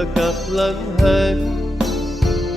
ถ้ากลับหลังหัน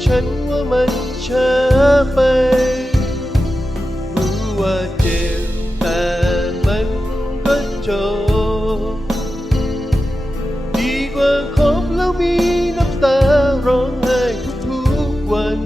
ฉันว่ามันช้าไป รู้ว่าเจ็บแต่มันก็จบดีกว่าคบแล้วมีน้ำตาร้องไห้ทุกๆวัน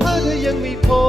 ถ้าเธอยังไม่พอ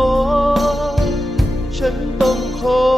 ฉันต้องขอ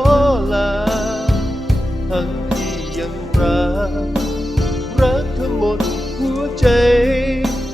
ใจ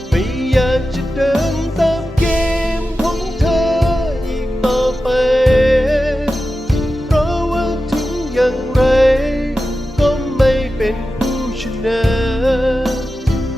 ไม่อยากจะเดินตามเกมของเธออีกต่อไป เพราะว่าถึงอย่างไร ก็ไม่เป็นผู้ชนะ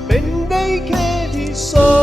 เป็นได้แค่ที่สอ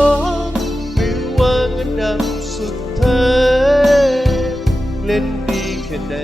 งหรือวางอันดับสุดท้าย เล่นดีแค่ไหน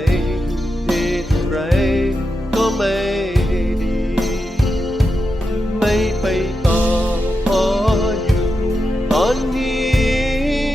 ตอนนี้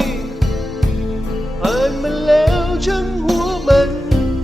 ผ่านมาแล้วฉันหัวมัน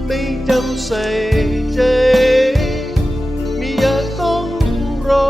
ไม่จำใส่ใจไม่อยากต้องรอ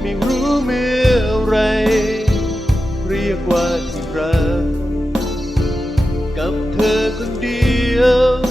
ไม่รู้เมื่อไร เรียกว่าที่รักกับเธอคนเดียว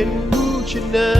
เป็นผู้ชนะ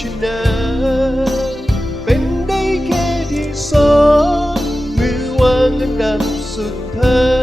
ชนะ เป็นได้แค่ที่สองมือวางอันดับสุดท้าย